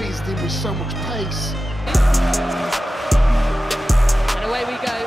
fizzed in with so much pace. And away we go.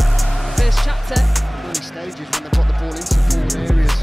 First chapter. Early stages when they've got the ball into forward areas.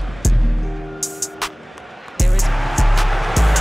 Here is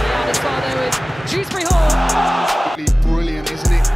Leon Espardo with Dewsbury Hall. Brilliant, isn't it?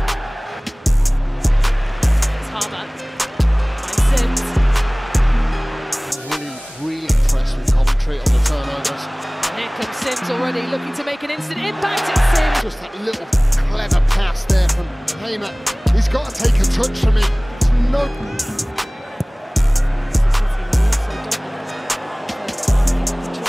It's Hamer. Sims. I'm really, really impressed with Coventry on the turnovers. Sims already looking to make an instant impact. It's Sims. Just that little clever pass there from Hamer. He's got to take a touch from it. It's no.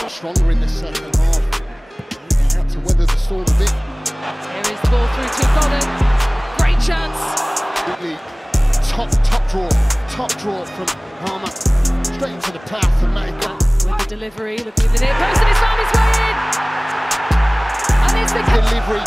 Stronger in the second half. They had to weather the storm a bit. Here is the ball through to Goddard. Great chance. Top, top draw, top draw from Hamer. Straight into the path and May got With the delivery, looking at the near post, Delivery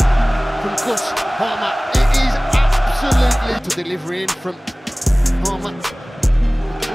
from Gus Hamer. It is absolutely the delivery in from Hamer.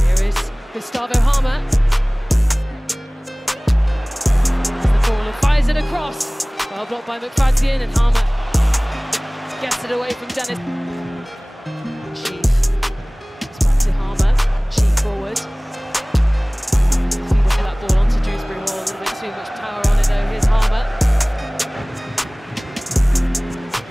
Here is Gustavo Hamer. The ball and fires it across. Well blocked by McFadzean and Hamer gets it away from Dennis.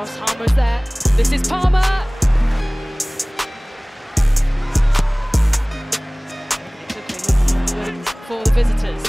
Across. Hamer's there. This is Palmer. For the visitors.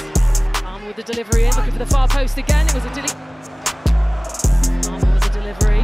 Palmer with the delivery in, looking for the far post again. It was a deli- Palmer with the delivery.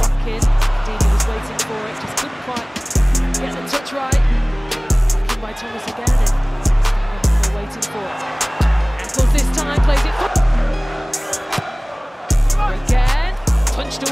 Watkins. Dini was waiting for it, just couldn't quite get the touch right. Back in by Thomas again.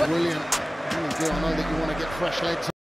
Brilliant. Really do. I know that you want to get fresh legs.